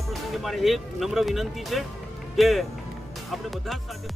પ્રસંગે મારે એક નમ્ર વિનંતી છે કે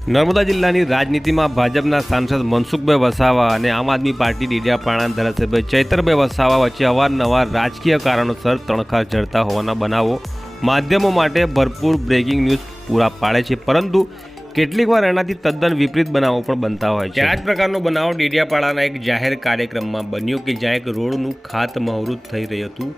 નર્મદા જિલ્લાની રાજનીતિમાં ભાજપના સાંસદ મનસુખભાઈ વસાવા અને આમ આદમી પાર્ટી ડેડિયાપાડાના ધારાસભ્ય ચૈતરભાઈ વસાવા વચ્ચે અવારનવાર રાજકીય કારણોસર તણખા ઝડતા હોવાના બનાવો માધ્યમો માટે ભરપૂર બ્રેકિંગ ન્યૂઝ પૂરા પાડે છે. પરંતુ કેટલીક વાર એનાથી તદ્દન વિપરીત બનાવો પણ બનતા હોય છે. આ જ પ્રકારનો બનાવ ડેડિયાપાડાના એક જાહેર કાર્યક્રમમાં બન્યો કે જ્યાં એક રોડનું ખાતમુહૂર્ત થઈ રહ્યું હતું.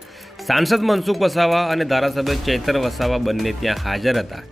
સાંસદ મનસુખ વસાવા અને ધારાસભ્ય ચૈતર વસાવા બંને ત્યાં હાજર હતા.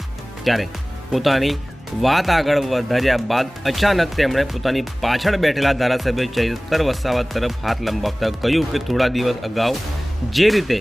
ત્યારે પોતાની વાત આગળ વધાર્યા બાદ અચાનક તેમણે પોતાની પાછળ બેઠેલા ધારાસભ્ય ચૈતર વસાવા તરફ હાથ લંબાવતા કહ્યું કે થોડા દિવસ અગાઉ જે રીતે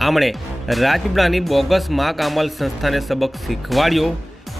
આમણે રાજપીપળાની બોગસ મા કામલ સંસ્થાને સબક શીખવાડ્યો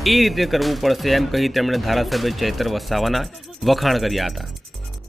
એ રીતે કરવું પડશે એમ કહી તેમણે ધારાસભ્ય ચૈતર વસાવાના વખાણ કર્યા હતા.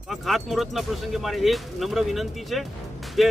આ ખાતમુહૂર્તના પ્રસંગે મારે એક નમ્ર વિનંતી છે કે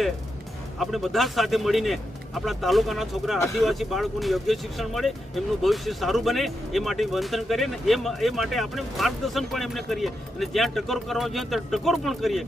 આપણે બધા સાથે મળીને આપણા તાલુકાના છોકરા આદિવાસી બાળકોને યોગ્ય શિક્ષણ મળે, એમનું ભવિષ્ય સારું બને, એ માટે મંથન કરીએ ને એ એ માટે આપણે માર્ગદર્શન પણ એમને કરીએ અને જ્યાં ટકોર કરવા જોઈએ ત્યાં ટકોર પણ કરીએ.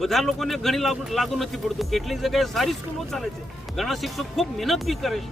બધા લોકોને ઘણી લાગુ નથી પડતું. કેટલીક જગ્યાએ સારી સ્કૂલો ચાલે છે. ઘણા શિક્ષકો ખૂબ મહેનત બી કરે છે.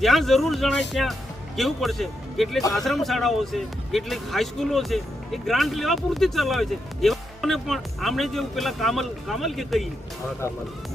જ્યાં જરૂર જણાય ત્યાં કેવું પડશે? કેટલીક આશ્રમ શાળાઓ છે કેટલીક હાઈસ્કૂલો છે એ ગ્રાન્ટ લેવા પૂરતી ચલાવે છે. એવાને પણ આમણે જેવું પેલા કામલ કામલ કે કહી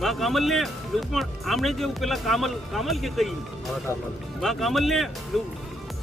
માં કામલ ને પણ આમણે જેવું પેલા કામલ કામલ કે કહી માં કામલ ને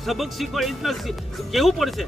સબક શીખવા એ રીતના કેવું પડશે?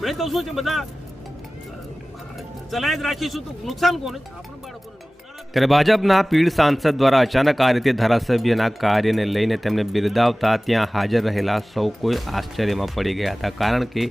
મેં તો શું છે બધા ત્યારે ભાજપના પીઢ સાંસદ દ્વારા અચાનક આ રીતે ધારાસભ્યના કાર્યને લઈને તેમને બિરદાવતા ત્યાં હાજર રહેલા સૌ કોઈ આશ્ચર્યમાં પડી ગયા હતા. કારણ કે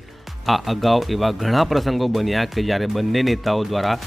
આ અગાઉ એવા ઘણા પ્રસંગો બન્યા કે જ્યારે બંને નેતાઓ દ્વારા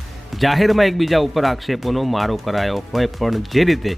જાહેરમાં એકબીજા ઉપર આક્ષેપોનો મારો કરાયો હોય, પણ જે રીતે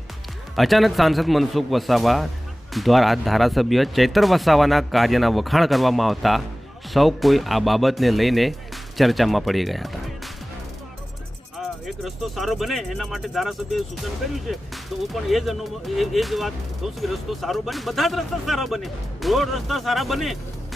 અચાનક સાંસદ મનસુખ વસાવા દ્વારા ધારાસભ્ય ચૈતર વસાવાના કાર્યના વખાણ કરવામાં આવતા સૌ કોઈ આ બાબતને લઈને ચર્ચામાં પડી ગયા હતા. એક રસ્તો સારો બને એના માટે ધારાસભ્યએ સૂચન કર્યું છે, તો હું પણ એ જ એ જ વાત કહું છું કે રસ્તો સારો બને, બધા જ રસ્તા સારા બને, રોડ રસ્તા સારા બને,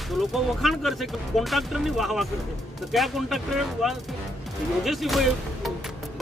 તો લોકો વખાણ કરશે કે કોન્ટ્રાક્ટરની વાહવા વાહ કરશે. તો કયા કોન્ટ્રાક્ટરે યોગેશભાઈ હોય,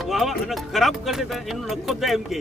વાહ અને ખરાબ કરશે એનો નખો જ એમ કે.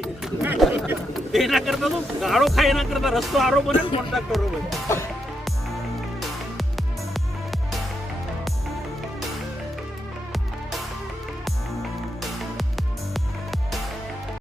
એના કરતા તો ગાળો ખાય, એના કરતા રસ્તો સારો બને કોન્ટ્રાક્ટરો બને.